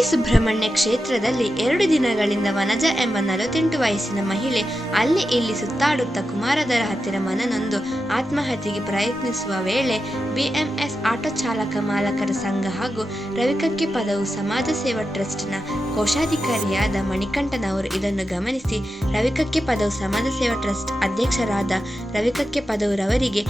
ಕುಕ್ಕೆ ಸುಬ್ರಹ್ಮಣ್ಯ ಕ್ಷೇತ್ರದಲ್ಲಿ ಎರಡು ದಿನಗಳಿಂದ ವನಜ ಎಂಬ ನಲವತ್ತೆಂಟು ವಯಸ್ಸಿನ ಮಹಿಳೆ ಅಲ್ಲಿ ಇಲ್ಲಿ ಸುತ್ತಾಡುತ್ತಾ ಕುಮಾರದರ ಹತ್ತಿರ ಮನನೊಂದು ಆತ್ಮಹತ್ಯೆಗೆ ಪ್ರಯತ್ನಿಸುವ ವೇಳೆ ಬಿಎಂಎಸ್ ಆಟೋ ಚಾಲಕ ಮಾಲಕರ ಸಂಘ ಹಾಗೂ ರವಿಕಕ್ಕೆ ಪದವು ಸಮಾಜ ಸೇವಾ ಟ್ರಸ್ಟ್ನ ಕೋಶಾಧಿಕಾರಿಯಾದ ಮಣಿಕಂಠನವರು ಇದನ್ನು ಗಮನಿಸಿ, ರವಿಕಕ್ಕೆ ಪದವು ಸಮಾಜ ಸೇವಾ ಟ್ರಸ್ಟ್ ಅಧ್ಯಕ್ಷರಾದ ರವಿಕಕ್ಕೆ ಪದವುರವರಿಗೆ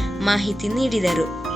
ಮಾಹಿತಿ ನೀಡಿದರು.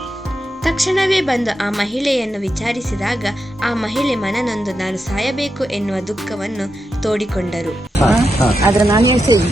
ತಕ್ಷಣವೇ ಬಂದು ಆ ಮಹಿಳೆಯನ್ನು ವಿಚಾರಿಸಿದಾಗ ಆ ಮಹಿಳೆ ಮನನೊಂದು ನಾನು ಸಾಯಬೇಕು ಎನ್ನುವ ದುಃಖವನ್ನು ತೋಡಿಕೊಂಡರು. ಆದ್ರೆ ನಾನು ಹೇಳ್ತೀನಿ.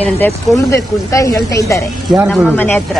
ಏನಂದ್ರೆ ಕೊಳ್ಬೇಕು ಅಂತ ಹೇಳ್ತಾ ಇದ್ದಾರೆ. ಯಾರು ನಮ್ಮ? ಮನೆ ಹತ್ರ.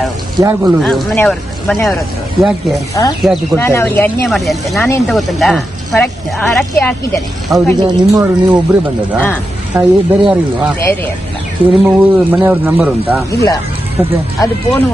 ಮನೆಯವ್ರ ಮನೆಯವ್ರ ಹತ್ರ. ನಾನು ಅವರಿಗೆ ಅನ್ಯಾಯ ಮಾಡಿದೆ ಅಂತ. ನಾನೆಂತ ಗೊತ್ತಲ್ಲ ಹೊರಕ್ಕೆ ಹಾಕಿದ್ದೇನೆ. ನಿಮ್ಮವರು ನೀವು ಒಬ್ಬರೇ ಬಂದದ. ಬೇರೆ ಯಾರು ಇಲ್ವಾ? ಬೇರೆ ನಿಮ್ಮ ಮನೆಯವ್ರ ನಂಬರ್ ಉಂಟಾ? ಇಲ್ಲ. ಅದು ಫೋನು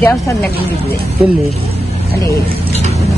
ದೇವಸ್ಥಾನದಲ್ಲಿ ಎಲ್ಲಿ? ಅಲ್ಲಿ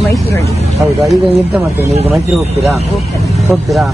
ಮೈಸೂರಲ್ಲಿ. ಹೌದಾ? ಈಗ ಎಂತ ಮಾಡ್ತೇನೆ? ಈಗ ಮೈಸೂರು ಹೋಗ್ತೀರಾ? ಹೋಗ್ತಾರೆ?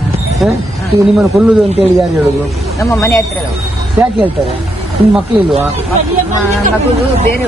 ಈಗ ನಿಮ್ಮನ್ನು ಕೊಲ್ಲುದು ಅಂತ ಹೇಳಿ ಯಾರು ಹೇಳುದು? ನಮ್ಮ ಮನೆ ಹತ್ರ ಯಾಕೆ ಹೇಳ್ತಾರೆ? ನಿಮ್ ಮಕ್ಳು ಇಲ್ವಾ? ಮಗಳು ಬೇರೆ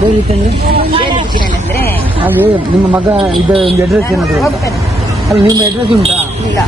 ಬೇರೆ ಇತ್ತಂದ್ರೆ ಹಾಗೆ ನಿಮ್ಮ ಮಗ ಇದ್ದ ಒಂದು ಅಡ್ರೆಸ್ ಏನಾದ್ರು ಅಲ್ಲಿ ನಿಮ್ಮ ಅಡ್ರೆಸ್ ಉಂಟಾ? ಇಲ್ಲ.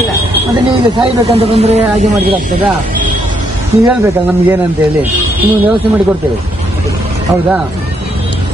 ಇಲ್ಲ. ಮತ್ತೆ ನೀವು ಇಲ್ಲಿ ಸಾಯ್ಬೇಕಂತ ಬಂದ್ರೆ ಹಾಗೆ ಮಾಡಿದ್ರೆ ಆಗ್ತದಾ? ನೀವು ಹೇಳ್ಬೇಕಲ್ಲ ನಮ್ಗೆ ಏನಂತ ಹೇಳಿ. ನೀವು ವ್ಯವಸ್ಥೆ ಮಾಡಿ ಕೊಡ್ತೇವೆ. ಹೌದಾ?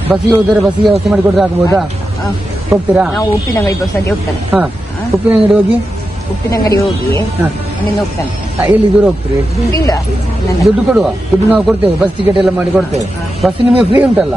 ಬಸ್ಸಿಗೆ ಹೋದರೆ ಬಸ್ಸಿಗೆ ವ್ಯವಸ್ಥೆ ಮಾಡಿ ಕೊಟ್ಟರೆ ಆಗ್ಬೋದಾ? ಹೋಗ್ತೀರಾ? ನಾವು ಉಪಿನಂಗಡಿ ಬಸ್ ಅಲ್ಲಿ ಹೋಗ್ತಾನೆ. ಹಾ. ಉಪ್ಪಿನ ಅಂಗಡಿ ಹೋಗಿ? ಉಪ್ಪಿನಂಗಡಿ ಹೋಗಿ ಹಾ. ಅಲ್ಲಿಂದ ಹೋಗ್ತಾನೆ. ಹಾ, ಎಲ್ಲಿ ದೂರ ಹೋಗ್ತೀರಿ? ದುಡ್ಡಿಲ್ಲ. ನನ್ನ ದುಡ್ಡು ಕೊಡುವ? ದುಡ್ಡು ನಾವು ಕೊಡ್ತೇವೆ. ಬಸ್ ಟಿಕೆಟ್ ಎಲ್ಲ ಮಾಡಿ ಕೊಡ್ತೇವೆ. ಬಸ್ ನಿಮಗೆ ಫ್ರೀ ಉಂಟಲ್ಲ?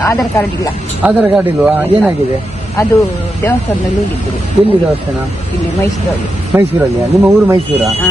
ಆಧಾರ್ ಕಾರ್ಡ್ ಇಲ್ಲ. ಆಧಾರ್ ಕಾರ್ಡ್ ಇಲ್ವಾ? ಏನಾಗಿದೆ? ಅದು ದೇವಸ್ಥಾನದಲ್ಲಿ ಹೋಗಿದ್ರು ಎಲ್ಲಿ ದೇವಸ್ಥಾನ? ಇಲ್ಲಿ ಮೈಸೂರಲ್ಲಿ. ಮೈಸೂರಲ್ಲಿ. ನಿಮ್ಮ ಊರು ಮೈಸೂರಾ? ಹಾ.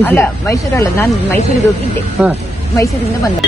ಅಲ್ಲ ಮೈಸೂರು ಮೈಸೂರಲ್ಲ ನಾನು ಮೈಸೂರಿಗೆ ಹೋಗಿದ್ದೆ. ಹಾ. ಮೈಸೂರಿಂದ ಬಂದ.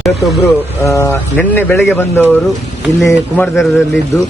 ಇವತ್ತೊಬ್ರು ಆ, ನಿನ್ನೆ ಬೆಳಗ್ಗೆ ಬಂದವರು ಇಲ್ಲಿ ಕುಮಾರಧಾರದಲ್ಲಿದ್ದು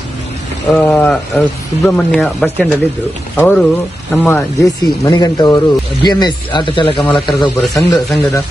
ಸುಬ್ರಹ್ಮಣ್ಯ ಬಸ್ ಸ್ಟ್ಯಾಂಡ್ ಅಲ್ಲಿ ಇದ್ರು. ಅವರು ನಮ್ಮ ಜೆ ಸಿ ಮಣಿಗಂಟ ಅವರು ಬಿಎಂಎಸ್ ಆಟೋ ಚಾಲಕ ಮಾಲಕರದ ಒಬ್ಬರು, ಸಂಘ, ಸಂಘದ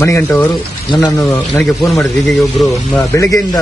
ಮಣಿಗಂಟ ಅವರು ನನ್ನನ್ನು ನನಗೆ ಫೋನ್ ಮಾಡಿದ್ರು. ಹೀಗೆ ಒಬ್ರು, ಮ- ಬೆಳಗ್ಗೆಯಿಂದ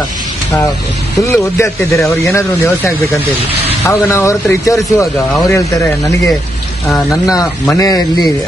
ಫುಲ್ ಒದ್ದೆ ಆಗ್ತಾ ಇದ್ದಾರೆ. ಅವ್ರಿಗೆ ಏನಾದ್ರೂ ಒಂದು ವ್ಯವಸ್ಥೆ ಆಗ್ಬೇಕಂತ ಹೇಳಿ. ಆವಾಗ ನಾವು ಅವ್ರ ಹತ್ರ ವಿಚಾರಿಸುವಾಗ ಅವ್ರು ಹೇಳ್ತಾರೆ, ನನಗೆ ನನ್ನ ಮನೆಯಲ್ಲಿ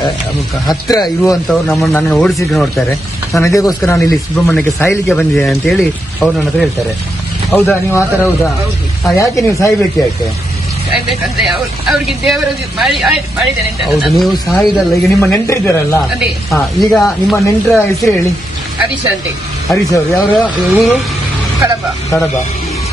ಹತ್ರ ಇರುವಂತವ್ರು ನಮ್ಮನ್ನು, ನನ್ನನ್ನು ಓಡಿಸಿಟ್ಟು ನೋಡ್ತಾರೆ. ನಾನು ಇದಕ್ಕೋಸ್ಕರ ನಾನು ಇಲ್ಲಿ ಸುಬ್ರಹ್ಮಣ್ಯಕ್ಕೆ ಸಾಯ್ಲಿಕ್ಕೆ ಬಂದಿದ್ದೇನೆ ಅಂತ ಹೇಳಿ ಅವ್ರು ನನ್ನ ಹತ್ರ ಹೇಳ್ತಾರೆ. ಹೌದಾ? ನೀವು ಆತರ ಹೌದಾ? ಆ, ಯಾಕೆ ನೀವು ಸಾಯ್ಬೇಕು ಯಾಕೆ? ಸಾಯ್ಬೇಕಂದ್ರೆ ಅವ್ರ್- ಅವ್ರಿಗೆ ದೇವರು ಮಾಡಿ ಆಯ್ತು ಮಾಡಿದ್ದೇನೆ ಅಂತ ಹೌದು ನೀವು ಸಾಯುದಲ್ಲ ಈಗ ನಿಮ್ಮ ನೆಂಟರಿದ್ದಾರಲ್ಲ? ಅದೇ. ಹಾ ಈಗ ನಿಮ್ಮ ನೆಂಟರ ಹೆಸರು ಹೇಳಿ. ಹರೀಶ್ ಅಂತೆ. ಹರೀಶ್ ಅವರು. ಅವರ ಊರು ಕಡಬ. ಕಡಬ.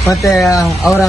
ಮತ್ತೆ ಅವರ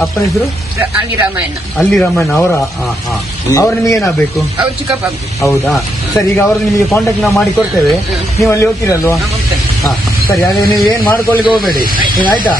ಅಪ್ಪನ ಹೆಸರು? ರ- ಅಲ್ಲಿ ರಾಮಾಯಣ. ಅಲ್ಲಿ ರಾಮಣ್ಣ ಅವರ ಹಾ. ಹಾ ಅವ್ರು ನಿಮಗೆ ಏನಾಗಬೇಕು? ಅವ್ರು ಚಿಕ್ಕಪ್ಪ. ಹೌದಾ? ಸರಿ ಈಗ ಅವರು ನಿಮಗೆ ಕಾಂಟ್ಯಾಕ್ಟ್ ನಾವು ಮಾಡಿ ಕೊಡ್ತೇವೆ. ನೀವು ಅಲ್ಲಿ ಹೋಗ್ತೀರಲ್ವಾ? ಹಾ ಸರಿ ಹಾಗೆ ನೀವು ಏನ್ ಮಾಡ್ಕೊಳ್ಳಿಕ್ಕೆ ಹೋಗ್ಬೇಡಿ. ನೀವು ಆಯ್ತಾ?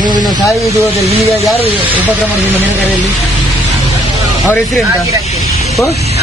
ನೀವು ಇನ್ನು ಸಾಯುವುದು ಹೋದ್ರೆ ನಿಮಗೆ ಯಾರು ಉಪಕ್ರಮ ನಿಮ್ಮ ಮನೆ ಕರೆಯಲ್ಲಿ ಅವ್ರ ಹೆಸರು ಎಂತ?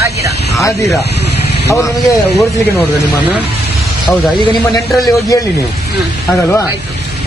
ಆಗಿರ ಅಂತೆ ಆದಿರಾ ಅವ್ರು ನಿಮಗೆ ಓಡಿಸ್ಲಿಕ್ಕೆ ನೋಡಿದ್ರು ನಿಮ್ಮನ್ನು ಹೌದಾ? ಈಗ ನಿಮ್ಮ ನೆಂಟರಲ್ಲಿ ಹೋಗಿ ಹೇಳಿ ನೀವು. ಹಾಗಲ್ವಾ.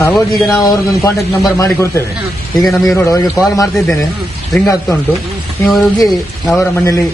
ಹೋಗಿ ಈಗ ನಾವು ಅವ್ರದ್ದೊಂದು ಕಾಂಟ್ಯಾಕ್ಟ್ ನಂಬರ್ ಮಾಡಿ ಕೊಡ್ತೇವೆ. ಈಗ ನಮಗೆ ನೋಡಿ ಅವರಿಗೆ ಕಾಲ್ ಮಾಡ್ತಾ ಇದ್ದೇನೆ ರಿಂಗ್ ಆಗ್ತಾ ಉಂಟು. ನೀವು ಹೋಗಿ ಅವರ ಮನೆಯಲ್ಲಿ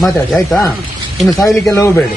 ಮಾತಾಡಿ ಆಯ್ತಾ? ಇನ್ನು ಸಾಯ್ಲಿಕ್ಕೆಲ್ಲ ಹೋಗಬೇಡಿ.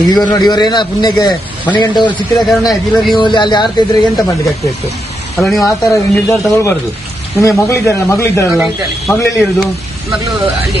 ಈಗ ಇವರು ನೋಡಿ ಇವರೇನ ಪುಣ್ಯಕ್ಕೆ ಮನೆಗಂಟವರು ಸಿಕ್ಕಿದ ಕಾರಣ ಇವರು ಇಲ್ಲ ನೀವು ಅಲ್ಲಿ ಅಲ್ಲಿ ಆಡ್ತಾ ಇದ್ರೆ ಎಂತ ಮಾಡ್ಲಿಕ್ಕೆ ಆಗ್ತಾ ಇತ್ತು? ಅಲ್ಲ ನೀವು ಆ ತರ ನಿರ್ಧಾರ ತಗೊಳ್ಬಾರ್ದು. ನಿಮಗೆ ಮಗಳಿದ್ದಾರಲ್ಲ ಮಗಳಿದ್ದಾರಲ್ಲ? ಮಗಳು ಮಗಳೆಲ್ಲಿ ಇರುದು? ಮಗಳು ಅಲ್ಲಿ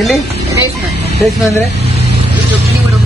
ಎಲ್ಲಿ? ರೇಷ್ಮೆ. ಅಂದ್ರೆ? ಸಿದಿಗುಡು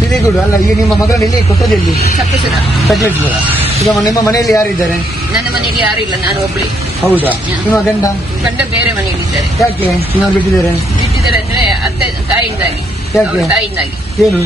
ಕಿಡಿಗುಡು ಅಲ್ಲ ಈಗ ನಿಮ್ಮ ಮಗಳನ್ನು ಇಲ್ಲಿ ಕೊಟ್ಟದಲ್ಲಿ ಸಕಲೇಶ್ವರ ಈಗ ನಿಮ್ಮ ಮನೆಯಲ್ಲಿ ಯಾರಿದ್ದಾರೆ? ನನ್ನ ಮನೆಯಲ್ಲಿ ಯಾರು ಇಲ್ಲ ನಾನು ಒಬ್ಳಿ. ಹೌದಾ? ನಿಮ್ಮ ಗಂಡ? ಗಂಡ ಬೇರೆ ಮನೆಯಲ್ಲಿದ್ದಾರೆ ಯಾಕೆ? ನೀವು ಬಿಟ್ಟಿದ್ದಾರೆ? ಬಿಟ್ಟಿದ್ದಾರೆ ಅಂದ್ರೆ ಅತ್ತೆ ತಾಯಿಯಿಂದಾಗಿ. ಯಾಕೆ? ಅವ್ರ ತಾಯಿಯಿಂದಾಗಿ. ಏನು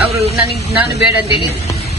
ಅವರು ನನಗೆ ನಾನು ಬೇಡ ಅಂತೇಳಿ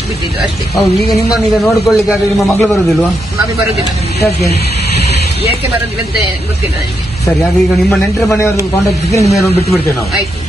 ಬಿಟ್ಟಿದ್ದು ಅಷ್ಟೇ. ಹೌದು ಈಗ ನಿಮ್ಮನ್ನು ಈಗ ನೋಡ್ಕೊಳ್ಳಿಕ್ಕೆ ಆದ್ರೆ ನಿಮ್ಮ ಮಗಳು ಬರುದಿಲ್ವಾ? ಮಗು ಬರುದಿಲ್ಲ ಯಾಕೆ? ಏಕೆ ಬರೋದಿಲ್ಲ ಅಂತ ಗೊತ್ತಿಲ್ಲ ನನಗೆ. ಸರಿ ಹಾಗೆ ಈಗ ನಿಮ್ಮ ನೆಂಟರ ಮನೆಯವರು ಕಾಂಟ್ಯಾಕ್ಟ್ ಸಿಕ್ಕರೆ ನಿಮಗೆ ಬಿಟ್ಟು ಬಿಡ್ತೇವೆ ನಾವು. ಆಯ್ತು.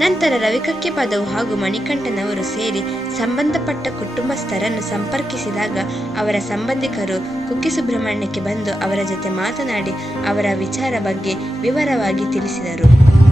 ನಂತರ ರವಿಕಕ್ಕೆ ಪದವು ಹಾಗೂ ಮಣಿಕಂಠನವರು ಸೇರಿ ಸಂಬಂಧಪಟ್ಟ ಕುಟುಂಬಸ್ಥರನ್ನು ಸಂಪರ್ಕಿಸಿದಾಗ ಅವರ ಸಂಬಂಧಿಕರು ಕುಕ್ಕಿ ಸುಬ್ರಹ್ಮಣ್ಯಕ್ಕೆ ಬಂದು ಅವರ ಜೊತೆ ಮಾತನಾಡಿ ಅವರ ವಿಚಾರ ಬಗ್ಗೆ ವಿವರವಾಗಿ ತಿಳಿಸಿದರು.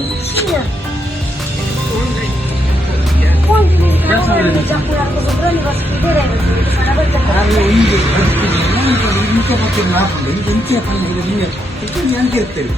China. Mądrzy z gałami, dziakularko, zabroni was w górę. ఇంకే పక్కన రాకుండా ఇది ఇంకే పని ఇక్కడ నేను చెప్తాను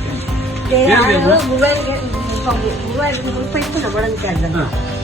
ಮೂವತ್ತು ರೂಪಾಯಿ ಬಡಂತ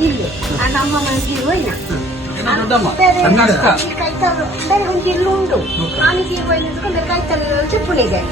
ಇಲ್ಲಿ ಆ ನಮ್ಮ ಮನೆಗೆ ಹೋಯ್ನ ಕಾಯ್ತಾ ಬೇರೆ ಒಂದು ಇಲ್ಲುಂಡು ಆನೆಗೆ ಹೋಯ್ನ ಕಾಯ್ತಾ ಪುಣಿಗೆ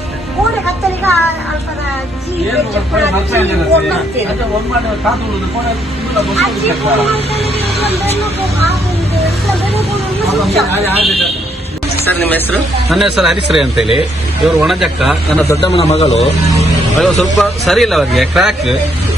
ಸರ್? ನಿಮ್ಮ ಹೆಸರು? ನನ್ನ ಹೆಸರು ಹರಿಶ್ರೀ ಅಂತೇಳಿ. ಇವರು ಒಣಜಕ್ಕ ನನ್ನ ದೊಡ್ಡಮ್ಮನ ಮಗಳು. ಅಯ್ಯೋ ಸ್ವಲ್ಪ ಸರಿ ಇಲ್ಲ ಅವರಿಗೆ ಕ್ರ್ಯಾಕ್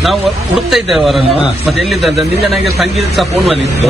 ನಾವು ಹುಡುಕ್ತಾ ಇದ್ದೇವೆ ಅವರನ್ನು. ಮತ್ತೆ ಎಲ್ಲಿದ್ದ ಅಂತ ನಿನ್ನೆ ನನಗೆ ಸಂಗೀತ ಸಹ ಫೋನ್ ಬಂದಿತ್ತು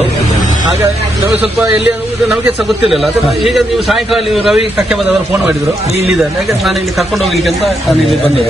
ಆಗ ನಾವು ಸ್ವಲ್ಪ ಎಲ್ಲಿ ನಮಗೆ ಸಹ ಗೊತ್ತಿರಲಿಲ್ಲ. ಅದು ಈಗ ನೀವು ಸಾಯಂಕಾಲ ನೀವು ರವಿ ಕಕ್ಕೆ ಬಂದವರು ಫೋನ್ ಮಾಡಿದ್ರು ಇಲ್ಲಿದ್ದಾರೆ. ಹಾಗೆ ನಾನು ಇಲ್ಲಿ ಕರ್ಕೊಂಡು ಹೋಗ್ಲಿಕ್ಕೆ ಅಂತ ನಾನು ಇಲ್ಲಿ ಬಂದೆ.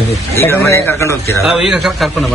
ಈಗ ಮನೆಗೆ ಕರ್ಕೊಂಡು ಹೋಗ್ತೀರಾ? ನಾವು ಈಗ ಕರ್ಕೊಂಡು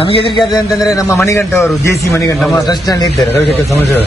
ನಮಗೆ ಎದುರಿಗೆ ಆದ್ರೆ ಅಂತಂದ್ರೆ ನಮ್ಮ ಮಣಿಗಂಟ ಅವರು ಜೆ ಸಿ ಮಣಿಗಂಟ ನಮ್ಮ ಟ್ರಸ್ಟ್ನಲ್ಲಿ ಇದ್ದಾರೆ ರವಿಶಂಕರ್ ಸಮಸ್ಯೆ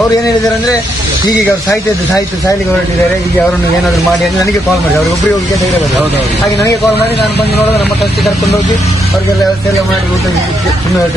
ಅವ್ರು ಏನ್ ಹೇಳಿದ್ದಾರೆ ಅಂದ್ರೆ ಈಗೀಗ ಅವ್ರು ಸಾಹಿತ್ಯದ ಸಾಹಿತ್ಯ ಸಾಯ್ಲಿಕ್ಕೆ ಹೊರಟಿದ್ದಾರೆ ಈಗ ಅವರನ್ನು ಏನಾದ್ರು ಮಾಡಿ ಅಂತ ನನಗೆ ಕಾಲ್ ಮಾಡಿ ಅವ್ರಿಗೆ ಒಬ್ಬರಿಗೆ ಹೋಗಿ ಹಾಗೆ ನನಗೆ ಕಾಲ್ ಮಾಡಿ ನಾನು ಬಂದು ನೋಡುವಾಗ ನಮ್ಮ ಟ್ರಸ್ಟ್ ಕರ್ಕೊಂಡು ಹೋಗಿ ಅವ್ರಿಗೆಲ್ಲ ವ್ಯವಸ್ಥೆ ಎಲ್ಲ ಮಾಡಿ ಊಟ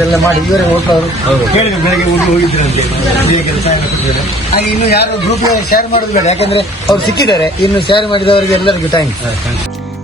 ಎಲ್ಲ ಮಾಡಿ ಇವರೇ ಅವರು ಹೇಳಿದ್ರು ಬೆಳಗ್ಗೆ ಊಟ ಹೋಗಿದ್ರಂತೆ ಹೀಗೆ ಕೆಲಸ. ಹಾಗೆ ಇನ್ನು ಯಾರು ಗ್ರೂಪ್ ಶೇರ್ ಮಾಡೋದು ಬೇಡ. ಯಾಕಂದ್ರೆ ಅವ್ರು ಸಿಕ್ಕಿದ್ದಾರೆ. ಇನ್ನು ಶೇರ್ ಮಾಡಿದವರಿಗೆ ಎಲ್ಲರಿಗೂ ಥ್ಯಾಂಕ್ಸ್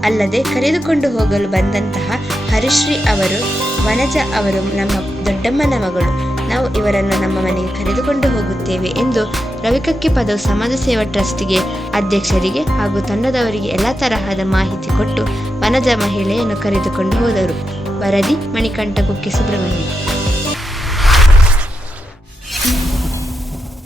ಅಲ್ಲದೆ ಕರೆದುಕೊಂಡು ಹೋಗಲು ಬಂದಂತಹ ಹರಿಶ್ರೀ ಅವರು ವನಜ ಅವರು ನಮ್ಮ ದೊಡ್ಡಮ್ಮನ ಮಗಳು. ನಾವು ಇವರನ್ನು ನಮ್ಮ ಮನೆಗೆ ಕರೆದುಕೊಂಡು ಹೋಗುತ್ತೇವೆ ಎಂದು ರವಿಕಕ್ಕೆ ಪದವು ಸಮಾಜ ಸೇವಾ ಟ್ರಸ್ಟ್ಗೆ ಅಧ್ಯಕ್ಷರಿಗೆ ಹಾಗೂ ತಂಡದವರಿಗೆ ಎಲ್ಲ ತರಹದ ಮಾಹಿತಿ ಕೊಟ್ಟು ವನಜ ಮಹಿಳೆಯನ್ನು ಕರೆದುಕೊಂಡು ಹೋದರು. ವರದಿ ಮಣಿಕಂಠ ಕುಕ್ಕೆ ಸುಬ್ರಹ್ಮಣ್ಯ.